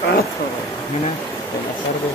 Ah, mira, el azar de...